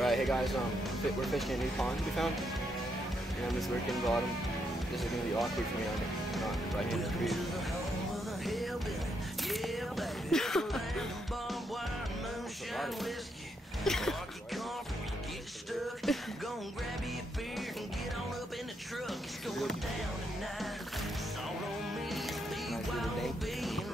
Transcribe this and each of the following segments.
Alright, hey guys, um, we're fishing a new pond we found. And I'm just working bottom. This is gonna be awkward for me. I'm not right here in the tree. Nice little day.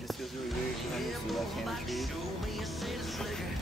This feels really weird because I'm.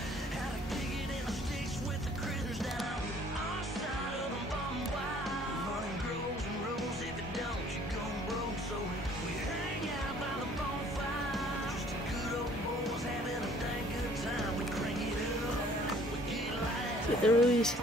The release.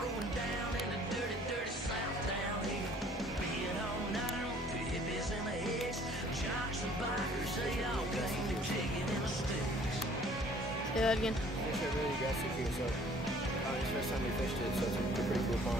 Say that again. Are really aggressive here, so it's the first time we fished it, so it's pretty cool.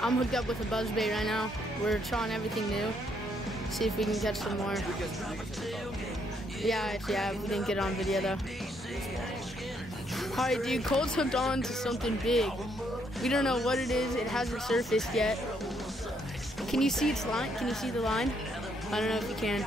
I'm hooked up with a buzz bait right now. We're trying everything new. See if we can catch some more. Yeah, yeah, we didn't get on video though. Alright, dude, Cole's hooked on to something big. We don't know what it is. It hasn't surfaced yet. Can you see its line? Can you see the line? I don't know if you can.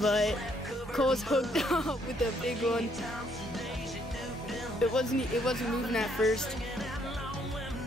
But Cole's hooked up with a big one. It wasn't. It wasn't moving at first.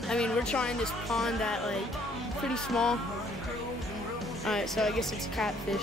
I mean, we're trying this pond that like pretty small. All right, so I guess it's a catfish.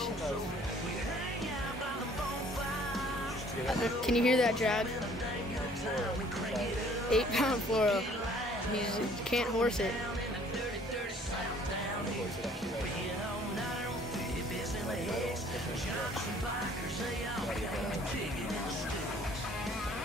Can you hear that drag? Eight pound fluoro. He's can't horse it.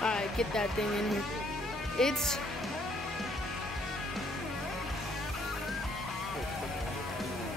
All right, get that thing in here. It's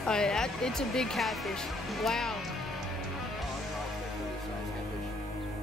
all right. It's a big catfish. Wow.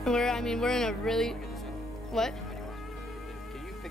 We're. I mean, we're in a really. What?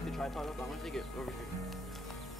Can you pick the tripod up? I want to take it over here.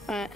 All right.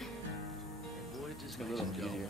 It's gonna a little easier.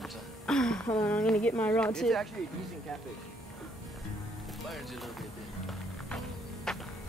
Hold on. I'm gonna get my rod It's too. actually a decent catfish.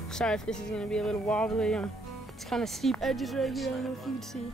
Sorry if this is gonna be a little wobbly. Um, it's kind of steep edges right here. I don't know if you'd see.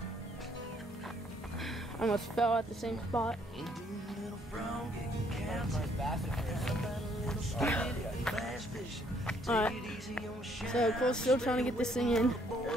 I almost fell at the same spot. All right. So Cole's still trying to get this thing in. Oh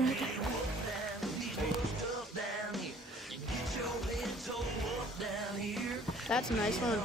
my god. That's a nice one.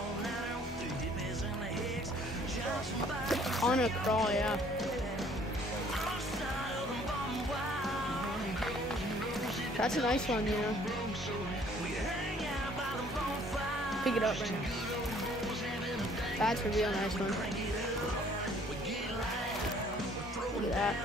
On a crawl, yeah. That's a nice one, you know. Pick it up right now. That's a real nice one. That.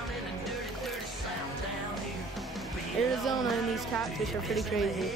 Arizona and these catfish are pretty crazy.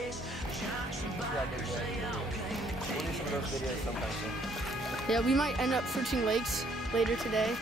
Yeah, we might end up switching lakes later today.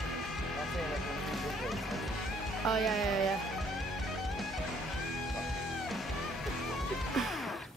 Oh yeah, yeah, yeah.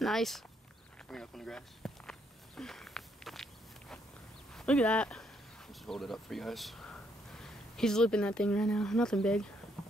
nice. Up on the grass. Look at that. Just hold it up for you guys. He's looping that thing right now. Nothing big.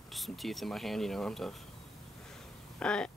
Just some teeth in my hand, you know, I'm tough. Alright.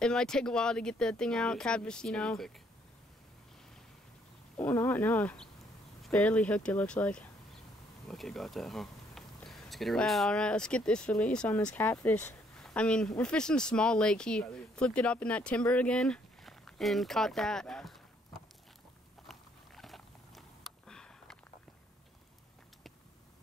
It might take a while to get that thing out. It's Catfish, you know. quick. Oh, not no. Barely hooked. It looks like. Okay, got that, huh? Let's get it released. Wow. All right. Let's get this release on this catfish. I mean, we're fishing a small lake. He flipped it up in that timber again, and caught that.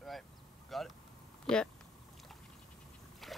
Alright, got it? Yeah. It's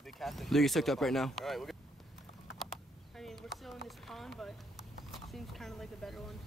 a big catfish. Luke is hooked up right now. Alright, we're good. I mean, we're still in this pond, but seems kind of like a better one.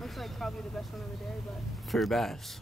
Looks like probably the best one of the day, but For bass.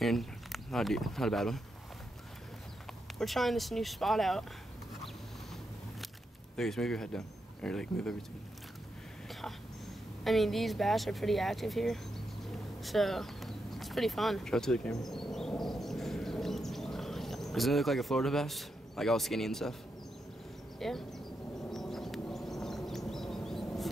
And not a, not a bad one. we're trying this new spot out. Lucas, move your head down or like move everything. I mean, these bass are pretty active here, so it's pretty fun. Shout to the camera. Does it look like a Florida bass? Like all skinny and stuff? Yeah.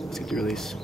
Let's get the release.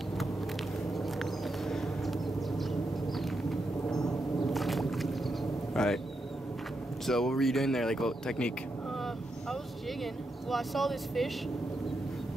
So what were you doing there? Like what technique? Uh, I was jigging. Well, I saw this fish,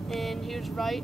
and he was right,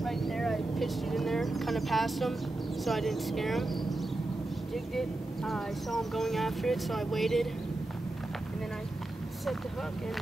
right there. I pitched it in there, kind of past him, so I didn't scare him. Jigged it. Uh, I saw him going after it, so I waited, and then I set the hook and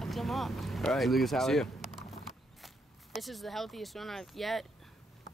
hooked him up. Alright, Lucas Howard. See you. This is the healthiest one I've yet.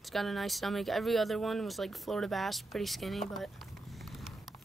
It's got a nice stomach. Every other one was like Florida bass, pretty skinny, but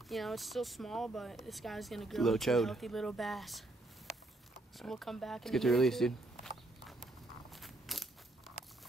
you know it's still small. But this guy's gonna grow Little into a chode. healthy little bass. So we'll come back Let's and get the release, dude.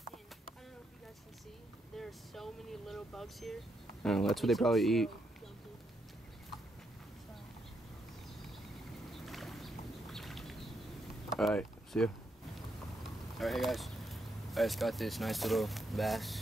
I don't know if you guys can see. There are so many little bugs here. Oh, that's what they probably so eat. So, Alright, see ya. Alright, hey guys. I just got this nice little bass.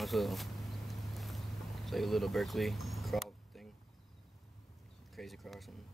Also, it's like a little Berkley crawl thing. Crazy crawl or something.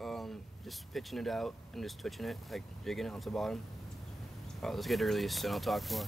Um, just pitching it out and just twitching it, like jigging it off the bottom. Alright, let's get it released and I'll talk more.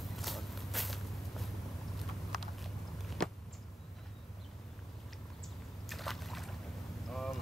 Um,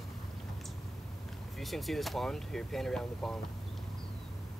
if you can see this pond, here, pan around the pond.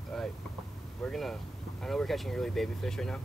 Alright, we're gonna, I know we're catching really baby fish right now,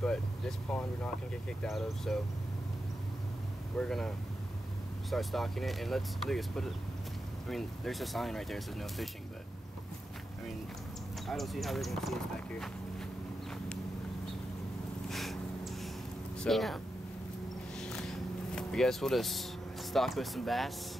but this pond we're not gonna get kicked out of, so we're gonna start stocking it, and let's, Lucas, put it, I mean, there's a sign right there that says no fishing, but, I mean, I don't see how they're gonna see us back here. So, yeah. I guess we'll just stock with some bass.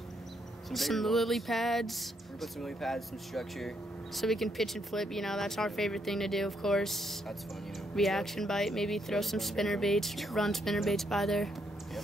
Some, some lily ones. pads, Put some lily pads, some structure. so we can pitch and flip. You know, that's our favorite thing to do, of course. That's fun, you know. Reaction bite, maybe throw some spinner baits, run spinner baits by there. Yep.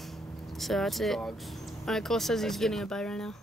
So that's Some it. frogs. All right, Cole says he's it. getting a bite right now.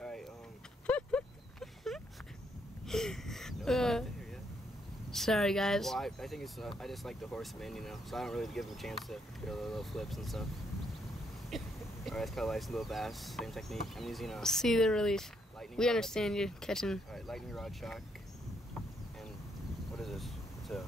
All right. Um. Uh, no, right there, yeah. Sorry, guys. Well, I, I think it's uh, I just like the horseman, you know, so I don't really give him a chance to do little, little flips and stuff. All right, it's kind of like little bass, same technique. I'm using a See the release. lightning. We rod. understand you catching All right, lightning rod shock, and what is this? It's a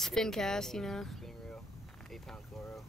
spin cast, you know. Spinning reel, eight pound fluoro.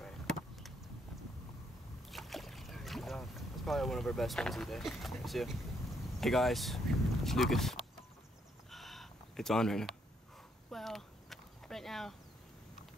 Right. That's probably one of our best ones of the day. See ya. Hey guys, it's Lucas. It's on right now. Well, right now,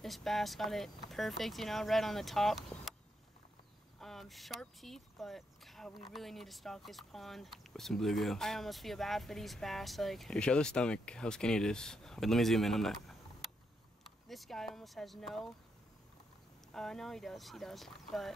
this bass got it perfect, you know, right on the top. Um, sharp teeth, but God, we really need to stock this pond. With some bluegills. I almost feel bad for these bass. Like, Here, show the stomach, how skinny it is. Wait, let me zoom in on that. this guy almost has no. Uh, no, he does. He does. But,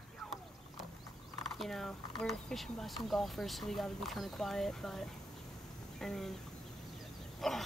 you know, we're fishing by some golfers, so we gotta be kind of quiet. But, I mean, God,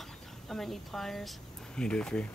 I might need pliers. Let me do it for you.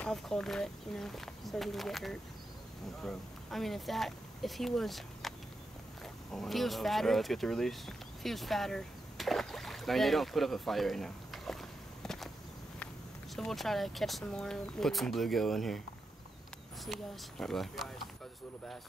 I'll have Cole do it, you know, so he can get hurt. Bro. I mean, if that, if he was, Oh, He was no, no. fatter. Let's get the release. if he was fatter, I mean, they don't put up a fight right now. so we'll try to catch some more. maybe. Put some bluegill in here. See you guys. Alright, bye. Guys, got this little bass.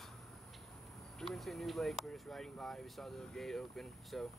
We went to a new lake, we're just riding by, we saw the gate open, so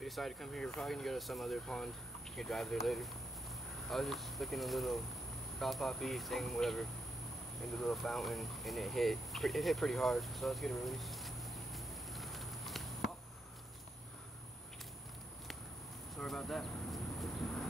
we decided to come here. We're probably gonna go to some other pond. Can drive there later. I was just looking a little crop poppy thing, whatever, in the little fountain, and it hit. It hit pretty hard. So let's get a release. Sorry about that.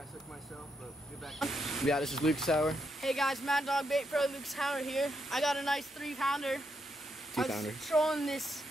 I took myself, but get back. Yeah, this is Luke Sauer. Hey guys, Mad Dawg Bait Pro Luke Howard here. I got a nice three pounder. Two I was. Trolling this,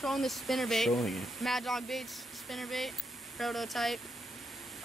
trolling this spinner bait. Trolling it. Mad Dawg Baits spinner bait, prototype.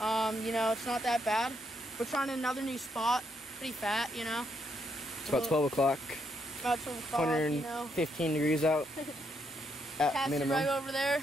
Um, you know, it's not that bad. We're trying another new spot. Pretty fat, you know. It's about 12 o'clock, About 12 o'clock, you know. 115 degrees out at Cast it minimum. right over there.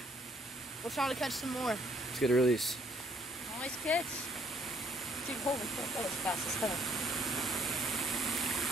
We're trying to catch some more. Let's get a release. Nice catch. Dude, holy fuck, that was fast as hell.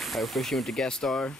Alright, we're fishing with the guest star,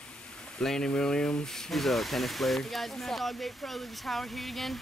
Landon Williams. He's a tennis player. Hey guys, Mad Dawg Bait Pro, Lucas Howard here again.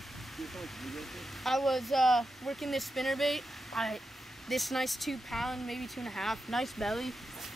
I was uh, working this spinner bait. I this nice two pound, maybe two and a half, nice belly,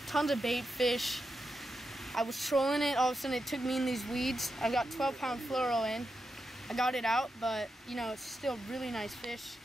tons of bait fish. I was trolling it. All of a sudden, it took me in these weeds. I got 12 pound fluoro in. I got it out, but you know it's still really nice fish,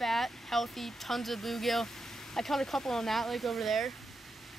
fat, healthy, tons of bluegill. I caught a couple on that lake over there.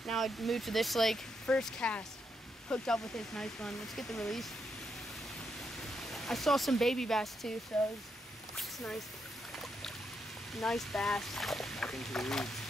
Now I moved to this lake. First cast, hooked up with this nice one. Let's get the release. I saw some baby bass too, so it's, nice. Nice bass. Back into the.